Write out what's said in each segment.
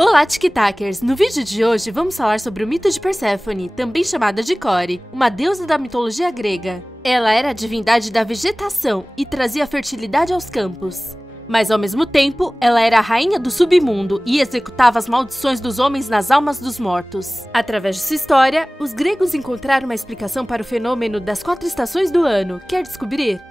Olá, TikTokers! No vídeo de hoje vamos falar sobre o mito de Perséfone, também chamada de Core, uma deusa da mitologia grega. Ela era a divindade da vegetação e trazia fertilidade aos campos. Mas ao mesmo tempo, ela era a rainha do submundo e executava as maldições dos homens nas almas dos mortos. Através de sua história, os gregos encontraram uma explicação para o fenômeno das quatro estações do ano. Quer descobrir?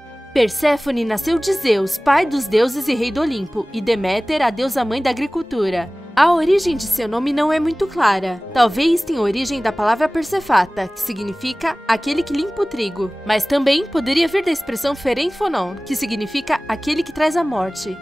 Perséfone nasceu de Zeus, pai dos deuses e rei do Olimpo, e Deméter, a deusa mãe da agricultura. A origem de seu nome não é muito clara. Talvez tenha origem da palavra persefata, que significa aquele que limpa o trigo, mas também poderia vir da expressão ferenfonon, que significa aquele que traz a morte.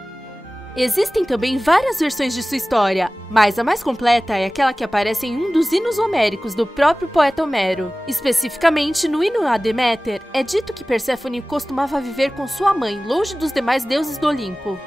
Existem também várias versões de sua história, mas a mais completa é aquela que aparece em um dos hinos homéricos do próprio poeta Homero. Especificamente, no hino a Deméter, é dito que Perséfone costumava viver com sua mãe, longe dos demais deuses do Olimpo.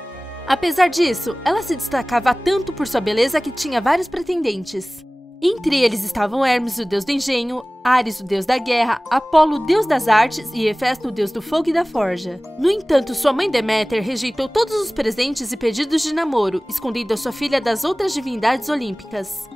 Apesar disso, ela se destacava tanto por sua beleza que tinha vários pretendentes. Entre eles estavam Hermes, o deus do engenho, Ares, o deus da guerra, Apolo, o deus das artes e Hefesto, o deus do fogo e da forja. No entanto, sua mãe Deméter rejeitou todos os presentes e pedidos de namoro, escondendo a sua filha das outras divindades olímpicas.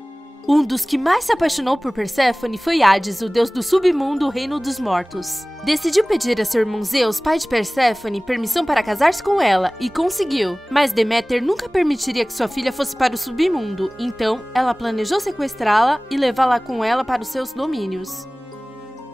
Um dos que mais se apaixonou por Perséfone foi Hades, o deus do submundo, o reino dos mortos. Decidiu pedir a seu irmão Zeus, pai de Perséfone, permissão para casar-se com ela, e conseguiu. Mas Deméter nunca permitiria que sua filha fosse para o submundo, então ela planejou sequestrá-la e levá-la com ela para os seus domínios.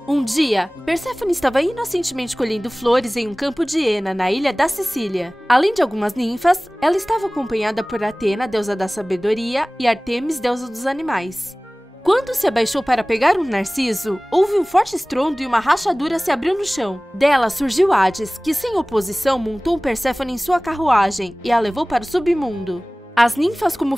Um dia, Perséfone estava inocentemente colhendo flores em um campo de Ena, na ilha da Sicília. Além de algumas ninfas, ela estava acompanhada por Atena, deusa da sabedoria, e Artemis, deusa dos animais. Quando se abaixou para pegar um narciso, houve um forte estrondo e uma rachadura se abriu no chão. Dela surgiu Hades, que sem oposição montou Perséfone em sua carruagem e a levou para o submundo. As ninfas, como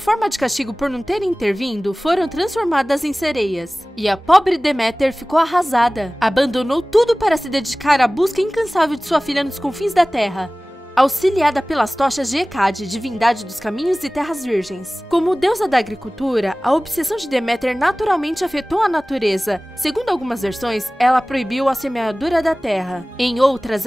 forma de castigo por não terem intervindo, foram transformadas em sereias. E a pobre Deméter ficou arrasada. Abandonou tudo para se dedicar à busca incansável de sua filha nos confins da Terra. Auxiliada pelas tochas de Hecate, divindade dos caminhos e terras virgens. Como deusa da agricultura, a obsessão de Deméter naturalmente afetou a natureza. Segundo algumas versões, ela proibiu a semeadura da terra. Em outras,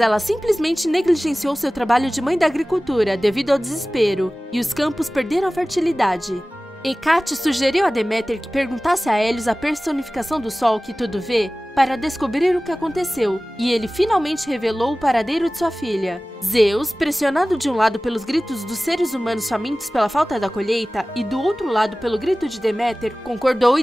ela simplesmente negligenciou seu trabalho de mãe da agricultura devido ao desespero, e os campos perderam a fertilidade. Hecate sugeriu a Deméter que perguntasse a Hélios a personificação do sol que tudo vê para descobrir o que aconteceu, e ele finalmente revelou o paradeiro de sua filha. Zeus, pressionado de um lado pelos gritos dos seres humanos famintos pela falta da colheita e do outro lado pelo grito de Deméter, concordou e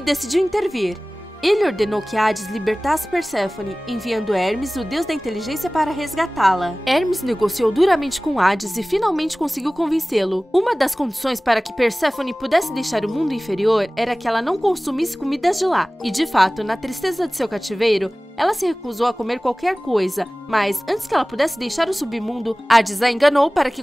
decidiu intervir. Ele ordenou que Hades libertasse Perséfone, enviando Hermes, o deus da inteligência, para resgatá-la. Hermes negociou duramente com Hades e finalmente conseguiu convencê-lo. Uma das condições para que Perséfone pudesse deixar o mundo inferior era que ela não consumisse comidas de lá. E de fato, na tristeza de seu cativeiro, ela se recusou a comer qualquer coisa, mas antes que ela pudesse deixar o submundo, Hades a enganou para que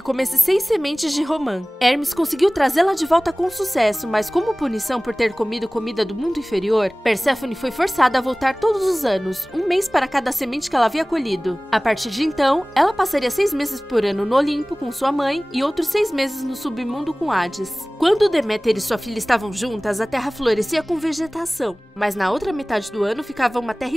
comesse seis sementes de romã. Hermes conseguiu trazê-la de volta com sucesso, mas como punição por ter comido comida do mundo inferior, Perséfone foi forçada a voltar todos os anos, um mês para cada semente que ela havia colhido. A partir de então, ela passaria seis meses por ano no Olimpo com sua mãe e outros seis meses no submundo com Hades. Quando Deméter e sua filha estavam juntas, a terra florescia com vegetação, mas na outra metade do ano ficava uma terra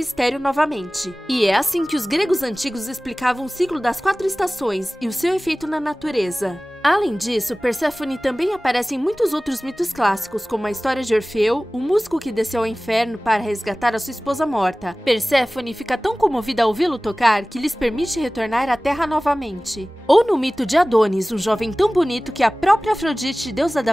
estéril novamente. E é assim que os gregos antigos explicavam o ciclo das quatro estações e o seu efeito na natureza. Além disso, Perséfone também aparece em muitos outros mitos clássicos, como a história de Orfeu, o músico que desceu ao inferno para resgatar a sua esposa morta. Perséfone fica tão comovida ao ouvi-lo tocar que lhes permite retornar à Terra novamente. Ou no mito de Adonis, um jovem tão bonito que a própria Afrodite, deusa da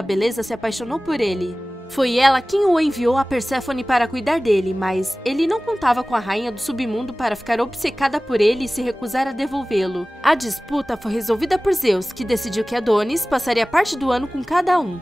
beleza, se apaixonou por ele. Foi ela quem o enviou a Perséfone para cuidar dele, mas ele não contava com a rainha do submundo para ficar obcecada por ele e se recusar a devolvê-lo. A disputa foi resolvida por Zeus, que decidiu que Adonis passaria parte do ano com cada um.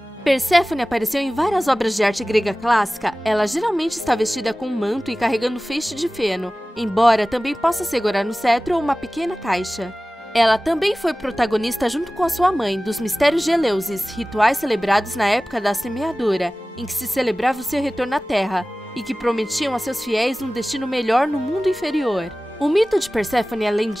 Perséfone apareceu em várias obras de arte grega clássica. Ela geralmente está vestida com um manto e carregando feixe de feno, embora também possa segurar no cetro ou uma pequena caixa. Ela também foi protagonista junto com sua mãe dos Mistérios de Eleusis, rituais celebrados na época da semeadura, em que se celebrava o seu retorno à Terra, e que prometiam a seus fiéis um destino melhor no mundo inferior. O mito de Perséfone, além de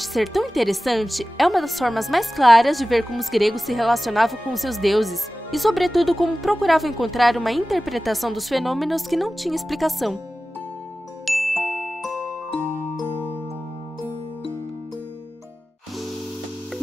ser tão interessante, é uma das formas mais claras de ver como os gregos se relacionavam com seus deuses, e sobretudo como procuravam encontrar uma interpretação dos fenômenos que não tinha explicação.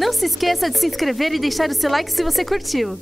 Não se esqueça de se inscrever e deixar o seu like se você curtiu.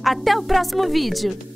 Até o próximo vídeo!